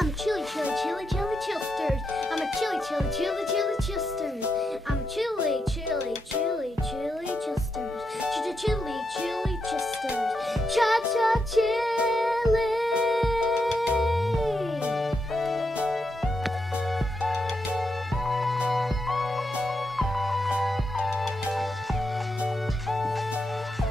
I'm a chili, chili, chili, chili chillsters. I'm a chili, chili, chili, chili chillsters. I'm a chili, chili, chili, chili chillsters. Ch- ch- Chili, chili chillsters. Cha cha chili.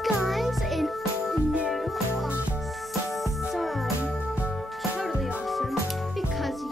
Guys, and new awesome, totally awesome because you.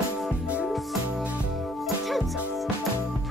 Tons awesome.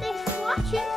Thanks for watching.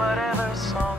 Whatever song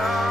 now.